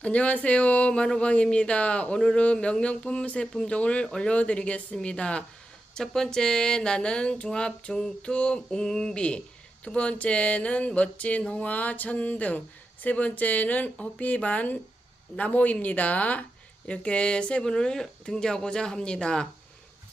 안녕하세요. 만호방입니다. 오늘은 명명품 새 품종을 올려드리겠습니다. 첫 번째 나는 중합 중투 웅비 두 번째는 멋진 홍화 천등 세 번째는 호피반 나모입니다. 이렇게 세 분을 등재하고자 합니다.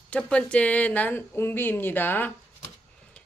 첫 번째 난 웅비입니다.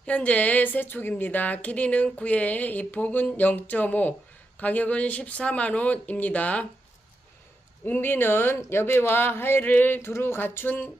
현재 세축입니다. 길이는 9에 이 폭은 0.5 가격은 14만 원입니다. 웅비는 여배와 하해를 두루 갖춘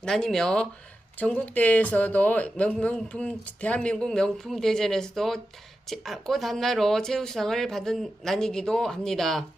난이며 전국대회에서도 명품 대한민국 명품 대전에서도 지- 아, 꽃 한나로 최우상을 받은 난이기도 합니다.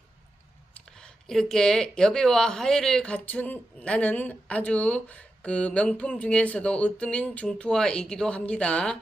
이렇게 여배와 하해를 갖춘 나는 아주 그 명품 중에서도 으뜸인 중투화이기도 합니다.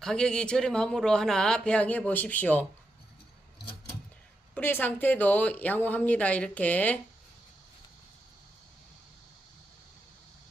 가격이 저렴함으로 하나 배양해 보십시오. 뿌리 상태도 양호합니다. 이렇게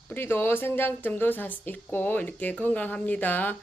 뿌리도 생장점도 다 있고 이렇게 건강합니다.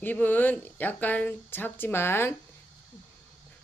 잎은 약간 작지만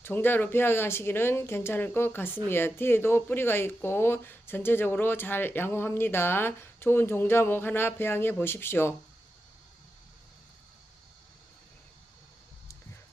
종자로 배양하시기는 괜찮을 것 같습니다. 뒤에도 뿌리가 있고 전체적으로 잘 양호합니다. 좋은 종자목 하나 배양해 보십시오.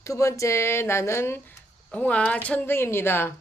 두 번째 나는 홍화 천등입니다.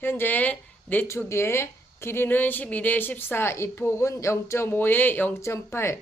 현재 내초기에 길이는 11에 14, 이 폭은 0.5에 0.8,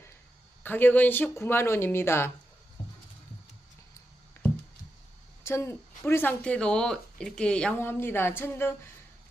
가격은 19만 원입니다. 천, 뿌리 상태도 이렇게 양호합니다. 천등,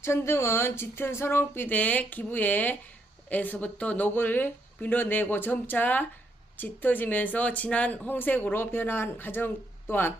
천등은 짙은 선홍빛의 기부에서부터 녹을 빌어내고 점차 짙어지면서 진한 홍색으로 변한 과정 또한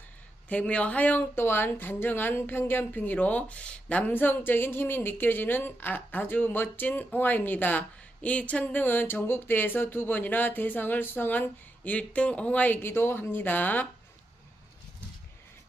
되며 하영 또한 단정한 평견평이로 남성적인 힘이 느껴지는 아, 주 멋진 홍화입니다. 이 천등은 전국대회에서 두 번이나 대상을 수상한 1등 홍화이기도 합니다.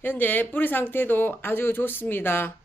현재 뿌리 상태도 아주 좋습니다.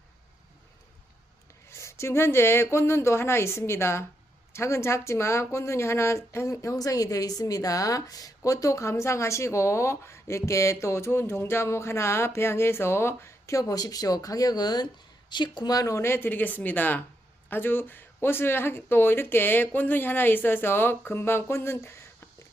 지금 현재 꽃눈도 하나 있습니다. 작은 작지만 꽃눈이 하나 형- 형성이 되어 있습니다. 꽃도 감상하시고 이렇게 또 좋은 종자목 하나 배양해서 키워 보십시오. 가격은 19만 원에 드리겠습니다. 아주 꽃을 하기 또 이렇게 꽃눈이 하나 있어서 금방 꽃눈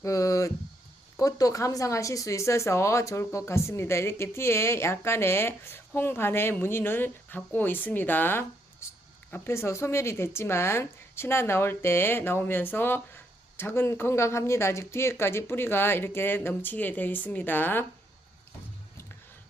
그 꽃도 감상하실 수 있어서 좋을 것 같습니다. 이렇게 뒤에 약간의 홍반의 무늬를 갖고 있습니다. 앞에서 소멸이 됐지만 신화 나올 때 나오면서 작은 건강합니다. 아직 뒤에까지 뿌리가 이렇게 넘치게 되어 있습니다.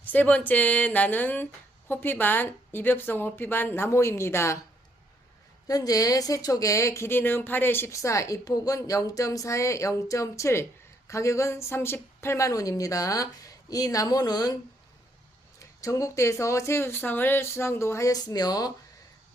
세 번째 나는 호피반 이벽성 호피반 나모입니다. 현재 세촉의 길이는 8에 14, 이 폭은 0.4에 0.7, 가격은 38만 원입니다. 이 나무는 전국대에서 새우상을 수상도 하였으며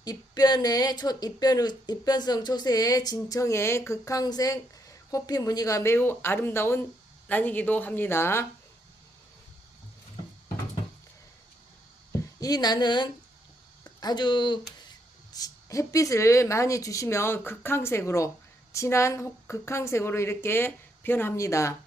입변의 초, 입변, 입변성 초세의 진청의 극항색 호피 무늬가 매우 아름다운 난이기도 합니다. 이 나는 아주 햇빛을 많이 주시면 극항색으로 진한 혹- 극항색으로 이렇게 변합니다.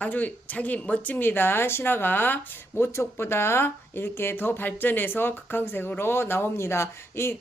아주 자기 멋집니다. 신화가 모촉보다 이렇게 더 발전해서 극항색으로 나옵니다. 이,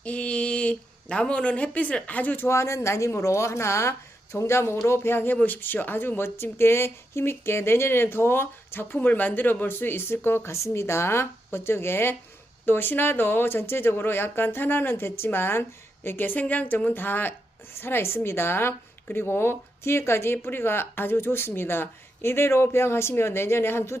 이 나무는 햇빛을 아주 좋아하는 나님으로 하나 종자목으로 배양해 보십시오. 아주 멋지게 힘있게 내년에는 더 작품을 만들어 볼 수 있을 것 같습니다. 멋지게 또 신화도 전체적으로 약간 탄화는 됐지만 이렇게 생장점은 다 살아 있습니다. 그리고 뒤에까지 뿌리가 아주 좋습니다. 이대로 배양하시면 내년에 한 두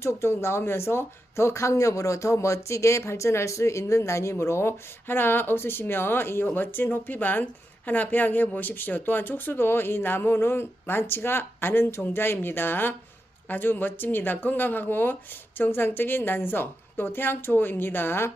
촉 정도 나오면서 더 강력으로 더 멋지게 발전할 수 있는 난임으로 하나 없으시면 이 멋진 호피반 하나 배양해 보십시오. 또한 촉수도 이 나무는 많지가 않은 종자입니다. 아주 멋집니다. 건강하고 정상적인 난성 또 태양초입니다.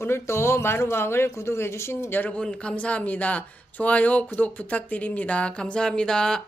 오늘도 마루방을 구독해주신 여러분 감사합니다. 좋아요, 구독 부탁드립니다. 감사합니다.